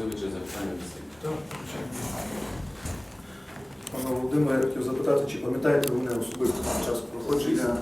Запитання до суду. Так. Пане Володимире, я хотів запитати, чи пам'ятаєте ви мене особисто під час проходження?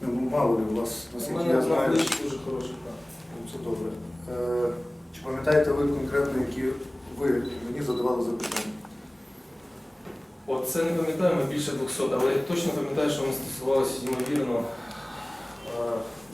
Ну, мало ли у вас, наскільки я знаю, дуже хороше. ну, це добре. Е, Чи пам'ятаєте ви конкретно, які ви мені задавали запитання? От це не пам'ятаю, ми більше 200, але я точно пам'ятаю, що вони стосувалися, ймовірно,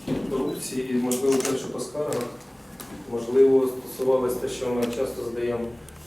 е, корупції і, можливо, те, що по скаргах. Можливо, стосувалося те, що ми часто задаємо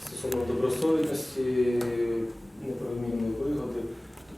стосовно добросовітності, неправомірної вигоди.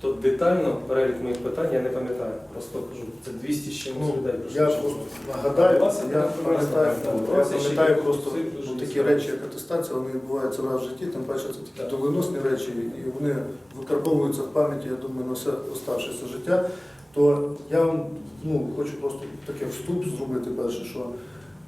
Тобто детально перелік моїх питань я не пам'ятаю. Просто кажу, це 200 з чимось Ну, людей. Я просто нагадаю, я пам'ятаю, пам'ятаю, просто ну, такі речі, як атестація, вони відбуваються раз в житті, тим паче це такі Так. доленосні речі, і вони викарбовуються в пам'яті, я думаю, на все оставшеся життя. То я вам ну, хочу просто таке вступ зробити перше, що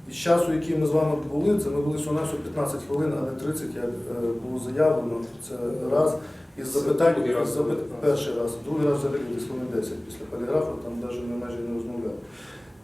із часу, який ми з вами були, це ми були всього на 15 хвилин, а не 30, як е, було заявлено. Це раз. Із запитань, другий раз із запит- було 15. перший раз, другий раз взагалі десь хвилин 10 після поліграфу, там навіть не майже не розмовляв.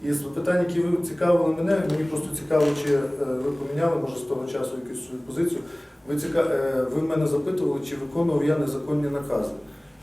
І з питань, які ви цікавили мене, мені просто цікаво, чи е, ви поміняли, може, з того часу якусь свою позицію. Ви, ціка... е, ви мене запитували, чи виконував я незаконні накази.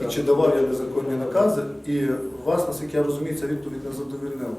І чи давав я незаконні накази, і вас, наскільки я розумію, ця відповідь не задовольнила.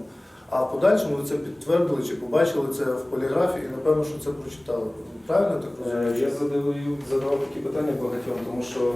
А подальшому ви це підтвердили чи побачили це в поліграфі, і напевно, що це прочитали. Правильно так розумію? Е, Я задаю, задавав такі питання багатьом, тому що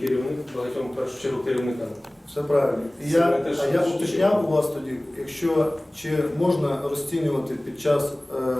керівник, багатьом в першу чергу керівникам. Все правильно. І я, теж а я уточняв у вас тоді, якщо чи можна розцінювати під час е,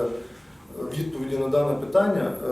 відповіді на дане питання е,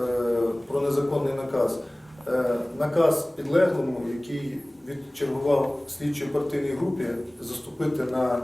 про незаконний наказ, е, наказ підлеглому, який відчергував слідчій партійній групі, заступити на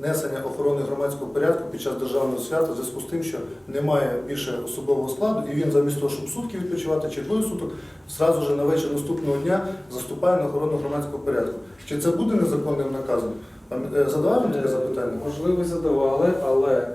несення охорони громадського порядку під час державного свята в зв'язку з тим, що немає більше особового складу, і він замість того, щоб сутки відпочивати чи двоє суток, зразу ж на вечір наступного дня заступає на охорону громадського порядку. Чи це буде незаконним наказом? Е, Задавав вам таке запитання? Можливо, задавали, але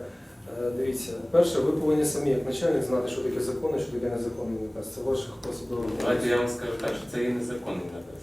е, дивіться, перше, ви повинні самі, як начальник, знати, що таке закон і що таке незаконний наказ. Це ваших посадових. Давайте я вам скажу так, що це є незаконний наказ.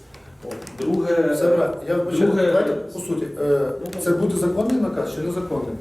Друге, Все правильно. Я друге- давайте по суті. е, Це буде законний наказ чи незаконний?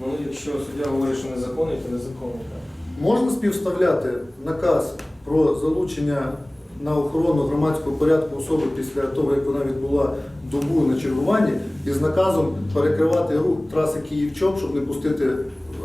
ну, якщо суддя говорить, що незаконний, то незаконний. так. Можна співставляти наказ про залучення на охорону громадського порядку особи після того, як вона відбула добу на чергуванні, із наказом перекривати рух траси Київ-Чоп, щоб не пустити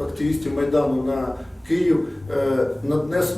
активістів Майдану на Київ, е,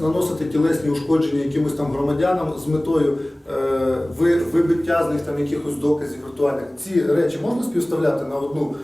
наносити тілесні ушкодження якимось там громадянам з метою е, вибиття з них там якихось доказів віртуальних. Ці речі можна співставляти на одну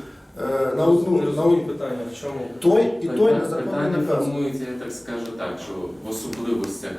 е, на одну на одну питання, в чому. той і той незаконний Питання формується, я так скажу так, що в особливостях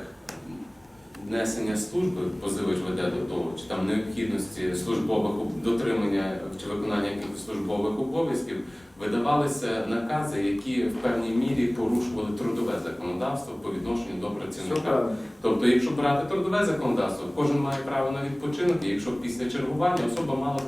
несення служби позивач веде до того, чи там необхідності службових дотримання чи виконання якихось службових обов'язків, видавалися накази, які в певній мірі порушували трудове законодавство по відношенню до працівника. Тобто, якщо брати трудове законодавство, кожен має право на відпочинок, і якщо після чергування особа мала,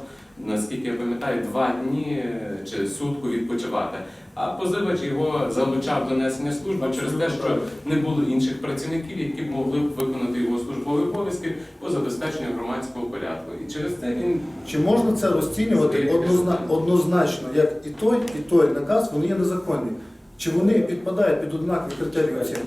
наскільки я пам'ятаю, два дні чи сутку відпочивати. А позивач його залучав до несення служби через те, що не було інших працівників, які б могли б виконати його службові обов'язки по забезпеченню громадського порядку. І через це він Чи можна це розцінювати однозна- однозначно, як і той, і той наказ, вони є незаконні? Чи вони підпадають під однакові критерії оцінки?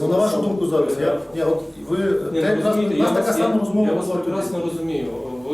Ну, на вашу думку зараз, я, я от ви Ні, те, ну, у я нас така сама розмова Я вас прекрасно розумію.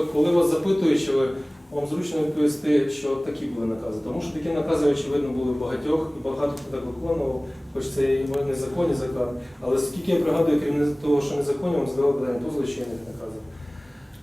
Коли вас запитують, чи ви вам зручно відповісти, що такі були накази. Тому що такі накази, очевидно, були в багатьох, і багато хто так виконував, хоч це і незаконні закони. Але скільки я пригадую, крім того, що незаконні, вам задавали питання по злочинних наказів.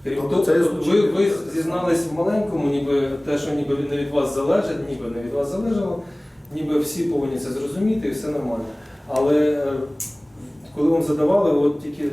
Крім Тобто того, ви, ви зізнались в маленькому, ніби те, що ніби не від вас залежить, ніби не від вас залежало, ніби всі повинні це зрозуміти і все нормально. Але е, коли вам задавали, от тільки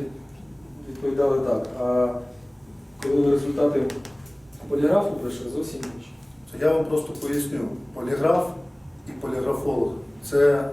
відповідали так. А коли результати поліграфу прийшли, зовсім інші. Я вам просто поясню. Поліграф і поліграфолог це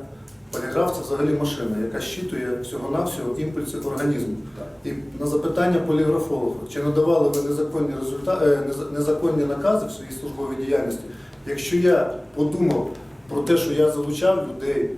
поліграф це взагалі машина, яка щитує всього-навсього імпульси організму. І на запитання поліграфолога, чи надавали ви незаконні результати, незаконні накази в своїй службовій діяльності, якщо я подумав про те, що я залучав людей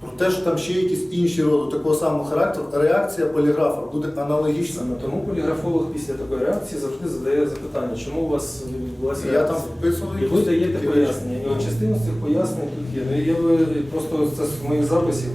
Про те, що там ще якісь інші роди такого самого характеру, реакція поліграфа буде аналогічна. Саме тому поліграфолог після такої реакції завжди задає запитання, чому у вас відбулася Я там реакція. вписував І ви якісь даєте такі пояснення. І от частину з цих пояснень тут є. Ну, я би просто це з моїх записів.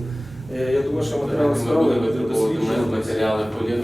е, Я думаю, що матеріали Ми справи будемо витребувати досліджують. матеріали поліції,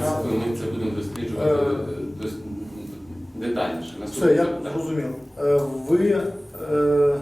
ми це будемо досліджувати Е. дос- детальніше. Все, Наступне я запитання. зрозумів. Е, Ви е,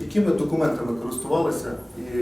якими документами користувалися і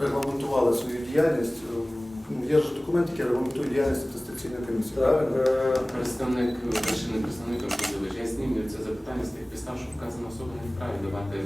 регламентували свою діяльність? Е, ну, Є ж документ, який регламентує діяльність атестаційної комісії, Так, е, Представник, вершинний представником позивач, я знімлю це запитання з тих підстав, що вказана особа не вправі давати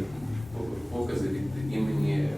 покази від імені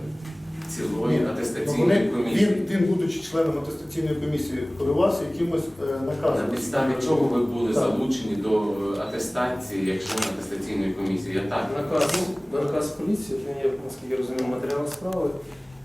цілої атестаційної Вони- комісії. Він, він, будучи членом атестаційної комісії, керувався якимось е, наказом. На підставі чого ви були Так. залучені до е, атестації як член атестаційної комісії? Я так наказ, наказ поліції, він є, наскільки я розумію, матеріали справи.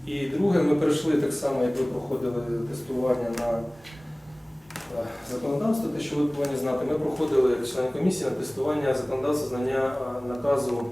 І друге, ми перейшли так само, як ви проходили тестування на е, законодавство, те, що ви повинні знати. Ми проходили як члени комісії на тестування законодавства знання е, наказу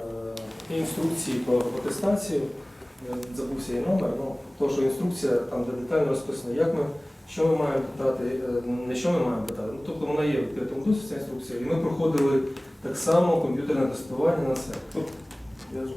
е, і інструкції про атестацію. Забувся її номер, ну, то, що інструкція там де детально розписано, як ми, що ми маємо питати, е, не що ми маємо питати. Ну, тобто вона є в відкритому доступі, ця інструкція, і ми проходили так само комп'ютерне тестування на це.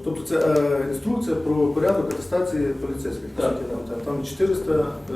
Тобто це е, інструкція про порядок атестації поліцейських. Так, Там, там, там 400, е,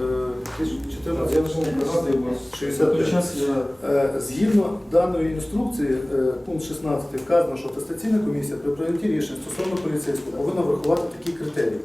тисяч- 14, Я вже не пригадую, бо 65. час я Е, Згідно даної інструкції, е, пункт 16 вказано, що атестаційна комісія при прийнятті рішень стосовно поліцейського повинна врахувати такі критерії.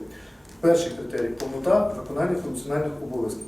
Перший критерій повнота виконання функціональних обов'язків.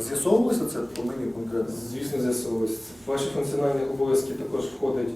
Е, З'ясовувалося це по мені конкретно? звісно з'ясовувалось. В ваші функціональні обов'язки також входить, е,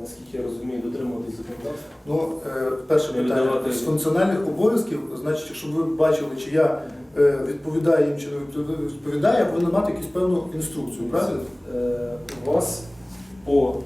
наскільки я розумію, дотримуватись законодавства. Ну, е, перше Не питання. віддавати- З функціональних обов'язків, значить, щоб ви бачили, чи я е, відповідаю їм, чи не відповідаю, я повинен мати якусь певну інструкцію, правильно? Е, У вас по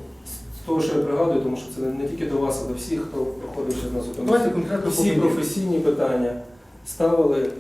з того, що я пригадую, тому що це не тільки до вас, а до всіх, хто проходив через нас у Давайте комісії. конкретно по Всі мені. професійні питання ставили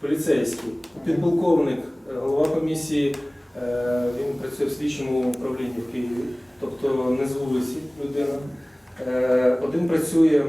поліцейські, підполковник, е, голова комісії, е, він працює в слідчому управлінні в Києві, тобто не з вулиці людина. Е, Один працює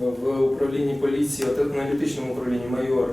в управлінні поліції, аналітичному управлінні майор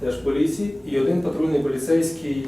теж поліції, і один патрульний поліцейський,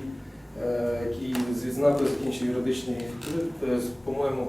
е, який з відзнакою закінчив юридичний е, по-моєму,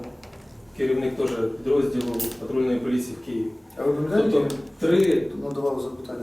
керівник теж підрозділу патрульної поліції в Києві. А ви Тобто три?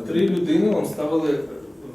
Три людини вам ставили, е,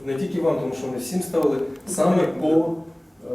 не тільки вам, тому що вони всім ставили саме по е,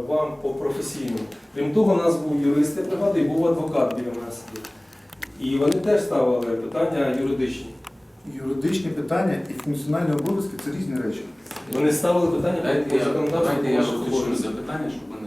вам по професійному. Крім того, у нас був юрист, я пригадую, і був адвокат біля мене сидів. І вони теж ставили питання юридичні. Юридичні питання і функціональні обов'язки це різні речі. Вони ставили питання Дайте по я, законодавству. давайте по я ваших уточню обов'язках. запитання, щоб ми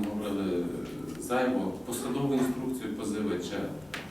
зайво. Посадову інструкцію позивача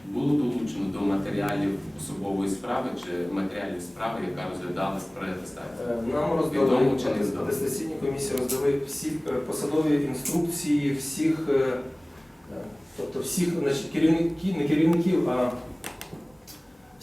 було долучено до матеріалів особової справи чи матеріалів справи, яка розглядалась при атестації? Е, Нам роздали чи не атестаційні комісії роздали всі е, посадові інструкції, всіх, е, тобто всіх значить, керівників, не керівників, а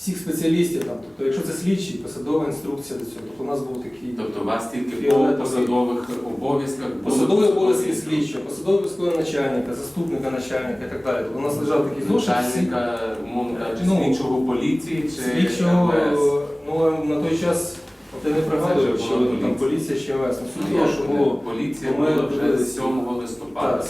всіх спеціалістів. Там. Тобто, якщо це слідчий, посадова інструкція до цього. Тобто у нас був такий Тобто у вас тільки по Фіолетовий. посадових обов'язках посадові обов'язки слідчого, посадові обов'язки начальника, заступника начальника і так далі. Тобто у нас лежав такий зошит. всі- начальника, умовно кажучи, Ну, слідчого поліції чи Слідчого, МВС? ну на той час, от я не пригадую, Це вже що там поліція. поліція чи МВС. Ну, як що було Поліція ми була вже дивилися. з 7 листопада. Так, з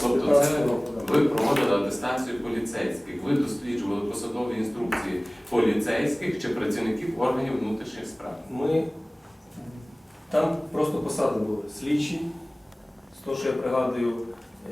тобто 15 це року, ви проводили поліцейських, ви досліджували посадові інструкції поліцейських чи працівників органів внутрішніх справ. Ми там просто посади були слідчі, з того, що я пригадую.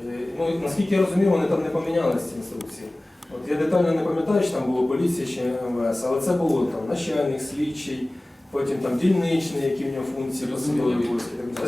Е, Ну, наскільки я розумію, вони там не помінялися ці інструкції. От я детально не пам'ятаю, що там було поліція чи МВС, але це було там начальник, слідчий, потім там дільничний, які в нього функції, Розумію. посадові обов'язки і так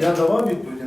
Це я давав відповіді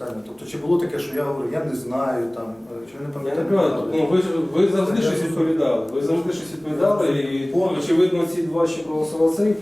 запитання. Тобто, чи було таке, що я говорю, я не знаю там, е, чи ви не Я не пригадую. Ну, ви, ж- ви завжди щось відповідали. Ви завжди щось відповідали, і очевидно, ці два, що проголосували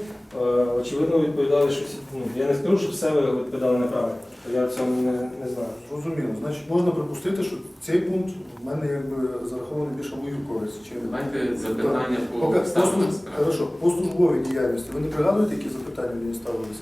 е, очевидно, відповідали щось. Ну, я не скажу, що все ви відповідали неправильно. Я цього не, не знаю. Зрозуміло. Значить, можна припустити, що цей пункт в мене якби зарахований більше в мою користь. Чи... Давайте запитання по Поки- по, обставинам служ- справи. Хорошо, по службовій діяльності. Ви не пригадуєте, які запитання мені ставилися?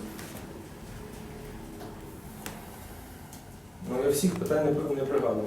Ну, я всіх питань не, при- не пригадував.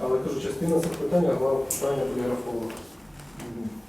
Але кажу, частина цих питань глава питання поліграфовував.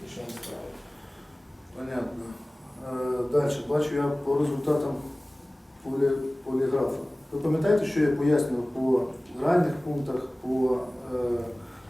І ще не справи. Понятно. Далі, бачу я по результатам полі, поліграфу. Ви пам'ятаєте, що я пояснював по гральних пунктах, по е,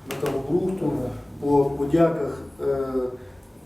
металобрухту, по подяках е,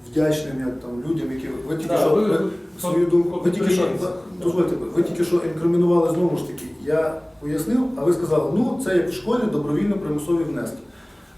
вдячним як, там, людям, які ви тільки Да, що ви- ви свою думку. Ви тільки що дозвольте, ви тільки що інкримінували знову ж таки. Я пояснив, а ви сказали, ну це як в школі добровільно примусові внески.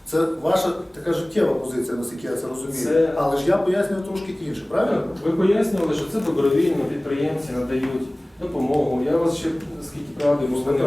Це ваша така життєва позиція, наскільки я це розумію. Це- Але ж я пояснював трошки інше, правильно? Ви пояснювали, що це добровільно, підприємці надають допомогу. Я вас ще, скільки правди, бо ви не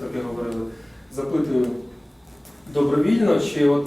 таке говорили, запитую добровільно, чи от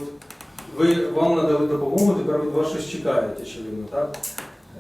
ви вам надали допомогу, тепер від вас щось чекаєте, очевидно, так?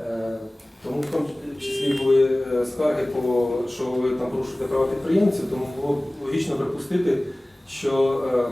Е, тому в тому числі були е, скарги, по, що ви там порушуєте права підприємців, тому було логічно припустити, що е,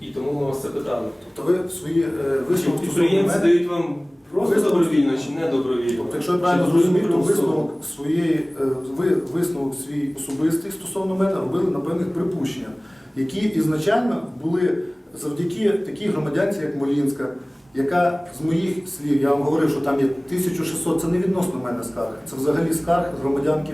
і тому ми вас це питали. Тобто ви свої е, висновки підприємці мене- дають вам просто Висновок- добровільно чи не добровільно? Тобто, якщо я правильно зрозумів, то висновок своєї е, ви висновок свій особистий стосовно мене робили на певних припущеннях, які ізначально були завдяки такій громадянці, як Молінська, яка з моїх слів, я вам говорив, що там є 1600, це не відносно мене скарги, це взагалі скарг громадянки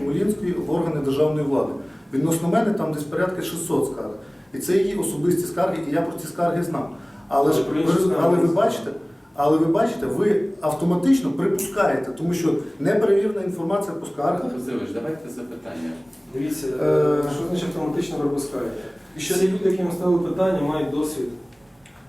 Молінської в органи державної влади. Відносно мене там десь порядка 600 скарг. І це її особисті скарги, і я про ці скарги знав. Але ж ви- але ви бачите, але ви бачите, ви автоматично припускаєте, тому що неперевірена інформація по скаргах. Позивач, давайте запитання. Дивіться, Е, що значить автоматично пропускаєте? І ще люди, яким ставили питання, мають досвід.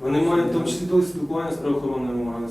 Вони мають в тому числі досвід спілкування з правоохоронними органами.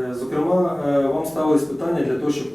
Е, Зокрема, е, вам ставились питання для того, щоб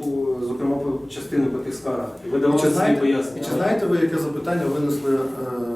зокрема частину по тих скаргах. І ви І давали чи свої знаєте, і чи знаєте ви, яке запитання винесли е,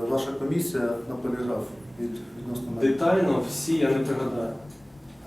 ваша комісія на поліграф від відносно мене? Детально всі я не пригадаю.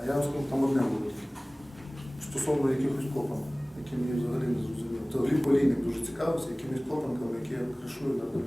А я вам скажу, там одне буде. Стосовно якихось копанок, які мені взагалі не зрозуміло. То Гліб Полійник дуже цікавився, якимись копанками, які я кришую на полі.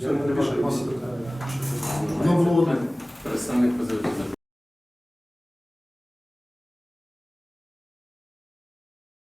Я не всі Ну, було одне. Представник позивача